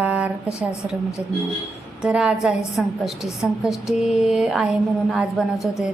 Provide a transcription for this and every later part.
नमस्कार कशा सर्व म्हणजे तर आज आहे संकष्टी. संकष्टी आहे म्हणून आज बनवत होते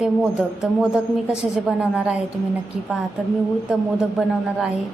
ते मोदक. तर मोदक मी कशाचे बनवणार आहे तुम्ही नक्की पहा. तर मी उत्तम मोदक बनवणार आहे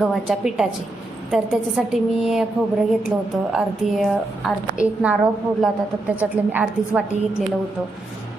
गव्हाच्या पिठाचे. तर त्याच्यासाठी मी खोबरं घेतलं होतं. अर्धी अर्ध एक नारळ फोडला होता. तर त्याच्यातलं मी अर्धीच वाटी घेतलेलं होतं.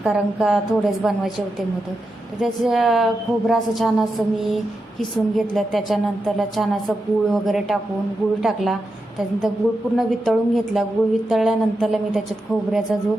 कारण का थोडेच बनवायचे होते मोदक. तर त्याचं खोबरं असं छान असं मी किसून घेतलं. त्याच्यानंतरला छान असं गूळ वगैरे टाकून गूळ टाकला. त्यानंतर गूळ पूर्ण वितळून घेतला. गूळ वितळल्यानंतरला मी त्याच्यात खोबऱ्याचा जो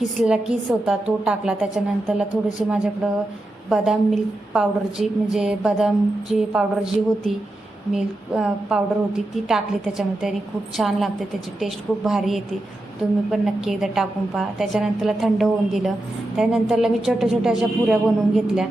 किसलेला किस होता तो टाकला. त्याच्यानंतरला थोडीशी माझ्याकडं बदाम मिल्क पावडरची म्हणजे बदामची पावडर जी होती मिल्क पावडर होती ती टाकली त्याच्यामध्ये. आणि खूप छान लागते. त्याची टेस्ट खूप भारी येते. तुम्ही पण नक्की एकदा टाकून पहा. त्याच्यानंतरला थंड होऊन दिलं. त्यानंतरला मी छोट्या छोट्या अशा पुऱ्या बनवून घेतल्या.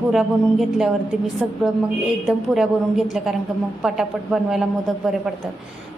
पुऱ्या बनवून घेतल्यावरती मी सगळं मग एकदम पुऱ्या बनवून घेतल्या कारण का मग पटापट बनवायला मोदक बरे पडतात.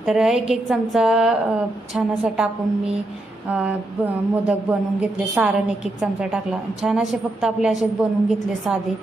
तर एक एक चमचा छान असा टाकून मी ब मोदक बनवून घेतले. सारण एक एक चमचा टाकला. छान असे फक्त आपले असेच बनवून घेतले साधे.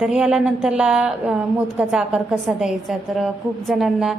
तर ह्याला नंतरला मोदकाचा आकार कसा द्यायचा? तर खूप जणांना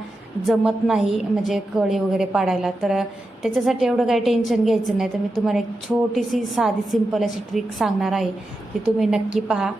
जमत नाही म्हणजे कळी वगैरे पाडायला. तर त्याच्यासाठी एवढं काही टेन्शन घ्यायचं नाही. तर मी तुम्हाला एक छोटीशी साधी सिंपल अशी ट्रिक सांगणार आहे ती तुम्ही नक्की पहा.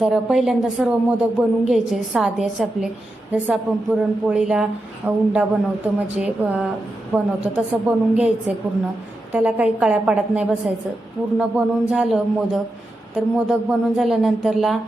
तर पहिल्यांदा सर्व मोदक बनवून घ्यायचे साधे असे आपले. जसं आपण पुरणपोळीला उंडा बनवतो म्हणजे बनवतो तसं बनवून घ्यायचं आहे पूर्ण. त्याला काही कळ्या पाडत नाही बसायचं. पूर्ण बनवून झालं मोदक तर मोदक बनवून झाल्यानंतरला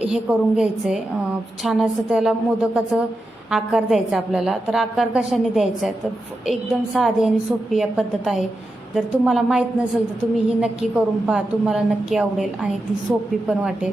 हे करून घ्यायचं. आहे छान असं त्याला मोदकाचं आकार द्यायचा आपल्याला. तर आकार कशाने द्यायचा आहे? तर एकदम साधी आणि सोपी या पद्धत आहे. जर तुम्हाला माहीत नसेल तर तुम्ही ही नक्की करून पहा. तुम्हाला नक्की आवडेल आणि ती सोपी पण वाटेल.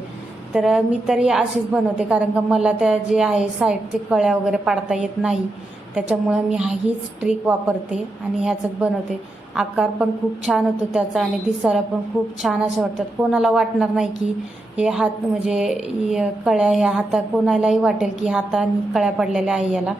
तर मी तरी अशीच बनवते कारण का मला त्या जे आहे साईडचे कळ्या वगैरे पाडता येत नाही. त्याच्यामुळं मी हा हीच ट्रिक वापरते आणि ह्याचंच बनवते. आकार पण खूप छान होतो त्याचा आणि दिसायला पण खूप छान असे वाटतात. कोणाला वाटणार नाही की हे हात म्हणजे कळ्या ह्या हाता कोणालाही वाटेल की हाताने कळ्या पडलेल्या आहे याला.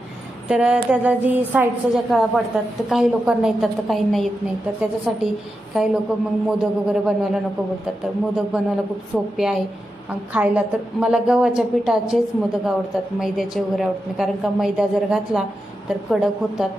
तर त्याला जी साईडच्या ज्या कळ्या पडतात तर काही लोकांना येतात तर काही नाही येत नाही. तर त्याच्यासाठी काही लोक मग मोदक वगैरे बनवायला नको बोलतात. तर मोदक बनवायला खूप सोपे आहे. आणि खायला तर मला गव्हाच्या पिठाचेच मोदक आवडतात. मैद्याचे वगैरे आवडत नाही. कारण का मैदा जर घातला तर कडक होतात.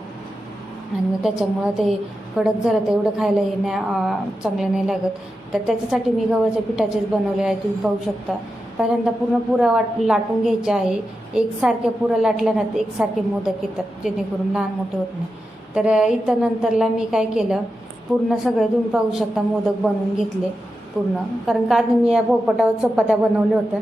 आणि मग त्याच्यामुळं ते कडक झालं तर एवढं खायला हे नाही चांगलं नाही लागत. तर त्याच्यासाठी मी गव्हाच्या पिठाचेच बनवले आहे तुम्ही पाहू शकता. पहिल्यांदा पूर्ण पुरा वाट लाटून घ्यायचे आहे. एकसारख्या पुरा लाटल्यानंतर एकसारखे मोदक येतात जेणेकरून लहान मोठे होत नाही. तर इथं नंतरला मी काय केलं पूर्ण सगळं तुम्ही पाहू शकता मोदक बनवून घेतले पूर्ण. कारण का मी या पोपटावर चपात्या बनवल्या होत्या.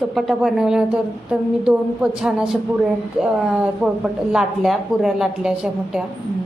चपात्या बनवल्या तर तर मी दोन प छान अशा पुऱ्या पोळपट लाटल्या पुऱ्या लाटल्या अशा मोठ्या.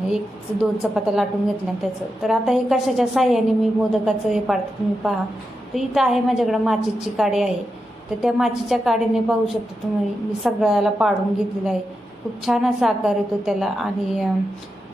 एक दोन चपात्या लाटून घेतल्या त्याचं. तर आता हे कशाच्या साह्याने मी मोदकाचं हे पाडते तुम्ही पहा. तर इथं आहे माझ्याकडं माचीची काडी आहे. तर त्या माचीच्या काडीने पाहू शकता तुम्ही मी सगळ्याला पाडून घेतलेलं आहे. खूप छान असा आकार येतो त्याला आणि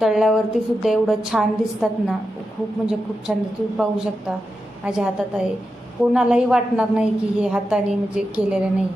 तळल्यावरती सुद्धा एवढं छान दिसतात ना. खूप म्हणजे खूप छान तुम्ही पाहू शकता. माझ्या हातात आहे. कोणालाही वाटणार नाही की हे हाताने म्हणजे केलेलं नाही.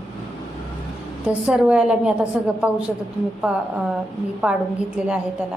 तर सर्व याला मी आता सगळं पाहू शकता. तुम्ही पा मी पाडून घेतलेलं आहे त्याला.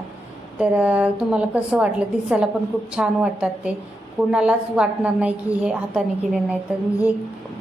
तर तुम्हाला कसं वाटलं? दिसायला पण खूप छान वाटतात ते. कोणालाच वाटणार नाही की हे हाताने केलेलं नाही. तर मी हे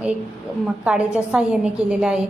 एक काडेच्या काडीच्या साह्याने केलेलं आहे.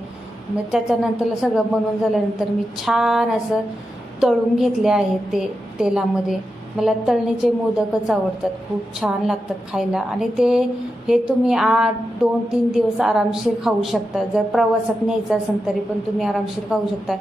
मग त्याच्यानंतर सगळं बनवून झाल्यानंतर मी छान असं तळून घेतले आहे ते तेलामध्ये. मला तळणीचे मोदकच आवडतात. खूप छान लागतात खायला. आणि ते हे तुम्ही आठ दोन तीन दिवस आरामशीर खाऊ शकता. जर प्रवासात न्यायचं असेल तरी पण तुम्ही आरामशीर खाऊ शकता.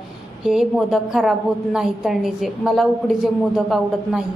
हे मोदक खराब होत नाही तळणीचे. मला उकडीचे मोदक आवडत नाही.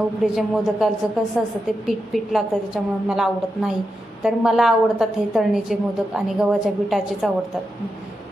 उकडीच्या मोदकाचं कसं असतं ते पीठ पीठ लागतं त्याच्यामुळे मला आवडत नाही. तर मला आवडतात हे तळणीचे मोदक आणि गव्हाच्या पिठाचेच आवडतात.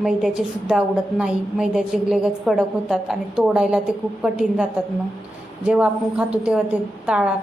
मैद्याचे सुद्धा आवडत नाही. मैद्याचे लगेच कडक होतात आणि तोडायला ते खूप कठीण जातात मग. जेव्हा आपण खातो तेव्हा ते ताळा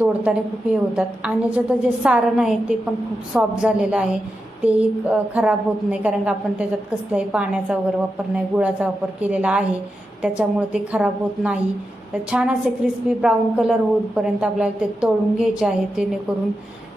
तोडताना खूप हे होतात. आणि याच्यात जे सारण आहे ते पण खूप सॉफ्ट झालेलं आहे. तेही खराब होत नाही कारण का आपण त्याच्यात कसलाही पाण्याचा वगैरे वापर नाही गुळाचा वापर केलेला आहे. त्याच्यामुळे ते खराब होत नाही. तर छान असे क्रिस्पी ब्राऊन कलर होतपर्यंत आपल्याला ते तळून घ्यायचे आहे. जेणेकरून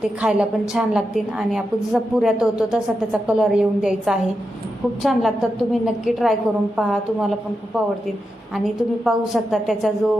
ते खायला पण छान लागतील. आणि आपण जसा पुऱ्यात होतो तसा त्याचा कलर येऊन द्यायचा आहे. खूप छान लागतात. तुम्ही नक्की ट्राय करून पहा. तुम्हाला पण खूप आवडतील. आणि तुम्ही पाहू शकता त्याचा जो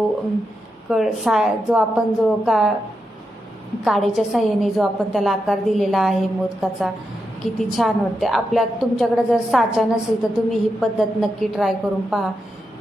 कळ सा जो आपण जो का काडीच्या साह्याने जो आपण त्याला आकार दिलेला आहे मोदकाचा किती छान वाटते. आपल्या तुमच्याकडे जर साचा नसेल तर तुम्ही ही पद्धत नक्की ट्राय करून पहा.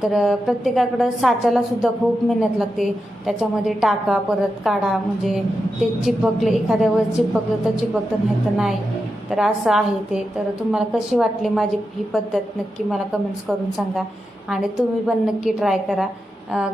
तर प्रत्येकाकडं साच्याला सुद्धा खूप मेहनत लागते. त्याच्यामध्ये टाका परत काढा. म्हणजे ते चिपकले एखाद्या वेळेस चिपकलं तर चिपकतं नाही तर नाही. तर असं आहे ते. तर तुम्हाला कशी वाटली माझी ही पद्धत? नक्की मला कमेंट्स करून सांगा. आणि तुम्ही पण नक्की ट्राय करा.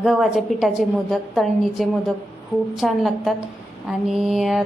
गव्हाच्या पिठाचे मोदक तळणीचे मोदक खूप छान लागतात. आणि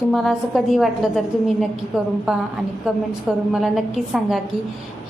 तुम्हाला असं कधी वाटलं तर तुम्ही नक्की करून पहा आणि कमेंट्स करून मला नक्कीच सांगा की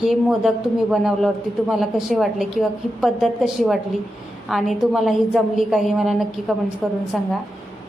हे मोदक तुम्ही बनवल्यावरती तुम्हाला कसे वाटले किंवा ही पद्धत कशी वाटली? आणि तुम्हाला ही जमली का हे मला नक्की कमेंट्स करून सांगा.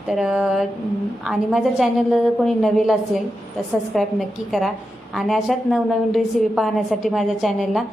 तर आणि माझ्या चॅनलला जर कोणी नवीन असेल तर सबस्क्राईब नक्की करा. आणि अशाच नवनवीन रेसिपी पाहण्यासाठी माझ्या चॅनलला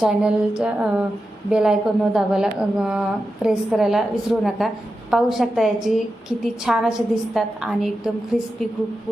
चॅनलच्या बेल आयकॉन दाबायला प्रेस करायला विसरू नका. पाहू शकता याची किती छान असे दिसतात आणि एकदम क्रिस्पी खूप